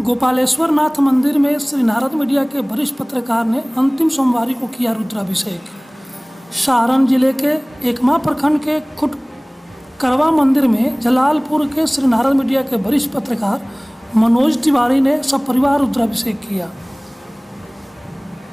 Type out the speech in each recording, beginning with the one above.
गोपालेश्वर नाथ मंदिर में श्री नारद मीडिया के वरिष्ठ पत्रकार ने अंतिम सोमवारी को किया रुद्राभिषेक। सारण ज़िले के एकमा प्रखंड के खुट करवा मंदिर में जलालपुर के श्री नारद मीडिया के वरिष्ठ पत्रकार मनोज तिवारी ने सपरिवार रुद्राभिषेक किया।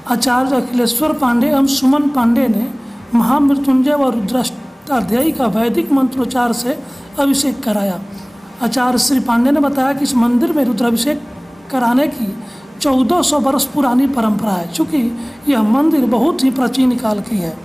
आचार्य अखिलेश्वर पांडे एवं सुमन पांडे ने महामृत्युंजय व रुद्राष्टाध्यायी का वैदिक मंत्रोच्चार से अभिषेक कराया। आचार्य श्री पांडे ने बताया कि इस मंदिर में रुद्राभिषेक कराने की 1400 वर्ष पुरानी परंपरा है, चूँकि यह मंदिर बहुत ही प्राचीन काल की है।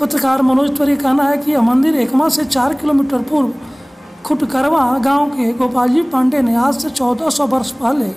पत्रकार मनोज तिवारी कहना है कि यह मंदिर एकमा से चार किलोमीटर पूर्व खुटकरवा गाँव के गोपालजी पांडे ने आज से 1400 वर्ष पहले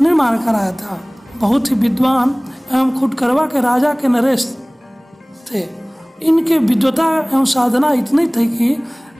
निर्माण कराया था। बहुत ही विद्वान एवं खुटकरवा के राजा के नरेश थे। इनके विद्वता एवं साधना इतनी थी कि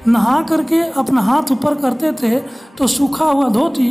नहा करके अपना हाथ ऊपर करते थे तो सूखा हुआ धोती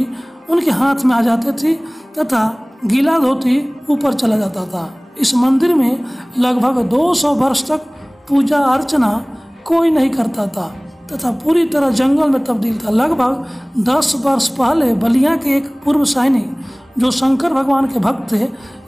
उनके हाथ में आ जाते थी तथा गीला धोती ऊपर चला जाता था। इस मंदिर में लगभग 200 वर्ष तक पूजा अर्चना कोई नहीं करता था तथा पूरी तरह जंगल में तब्दील था। लगभग 10 वर्ष पहले बलिया के एक पूर्व सैनिक, जो शंकर भगवान के भक्त थे,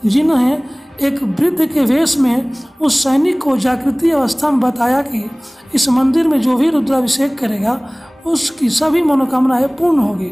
जिन्हें एक वृद्ध के वेश में उस सैनिक को जागृति अवस्था में बताया कि इस मंदिर में जो भी रुद्राभिषेक करेगा, उसकी सभी मनोकामनाएँ पूर्ण होगी।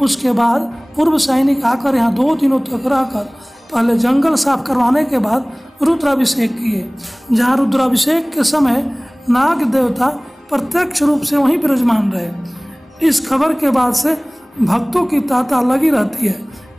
उसके बाद पूर्व सैनिक आकर यहाँ दो दिनों तक रहकर पहले जंगल साफ़ करवाने के बाद रुद्राभिषेक किए। जहाँ रुद्राभिषेक के समय नाग देवता प्रत्यक्ष रूप से वहीं विराजमान रहे। इस खबर के बाद से भक्तों की तांता लगी रहती है।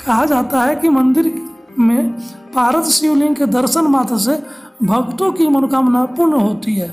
कहा जाता है कि मंदिर में पारद शिवलिंग के दर्शन मात्र से भक्तों की मनोकामना पूर्ण होती है।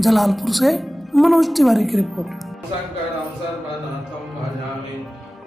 जलालपुर से मनोज तिवारी की रिपोर्ट।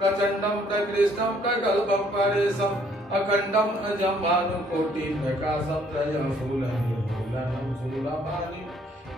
शङ्करं सर्वनाथं भजामि प्रचण्डं प्रकृष्टं प्रगल्भं परेशम् अखण्डम् अजं भानुकोटिप्रकाशं त्रयशूलनिर्मूलनं शूलपाणिं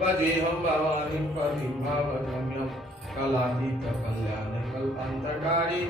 भजेऽहं भवानीं पतिं भावगम्यं कलातीतकल्याणकल्पान्तकारी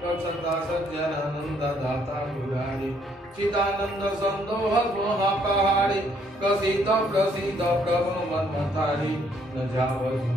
सदा सज्जनानन्ददाता पुरारी चिदानन्द सन्दोह मोहापहारी कसित प्रसिद्ध प्रभो मन्मथारी न जावति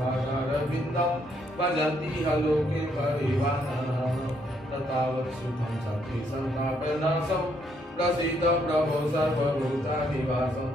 पादारविन्दं भजन्ति हलोके परिवाहनः न तावत् सुखं सति सन्तापनाशं प्रसीद प्रभो सर्वभूतानिवासं।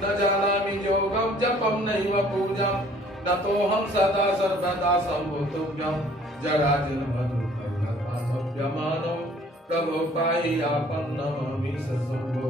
न जानामि योगं, जपं नैव पूजां। नतोऽहं सदा सर्वदा सम्भूतुभ्यं जराजनमधुकर्णपासव्यमानं प्रभो पाय्यापन्नममि सशम्भो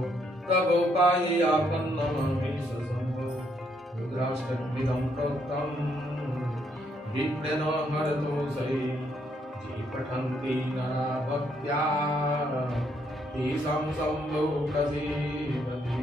प्रभो पाय्यापन्नममि सशम्भो रुद्राष्टकमिदं प्रोक्तम् विप्रेण हरदोषै ये पठन्ति नरा भक्त्या तेषां शम्भो प्रसीदति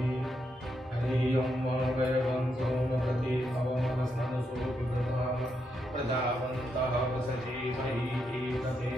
हरि ओं वैवंसो मगति पवनस्तनसो विदधाम प्रजावन्तः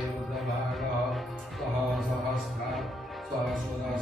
रुद्रभागः स्वः सहस्रा स्वस्वदा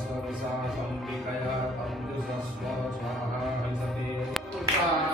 संविकया तं स्वाहा हरिसते Bye.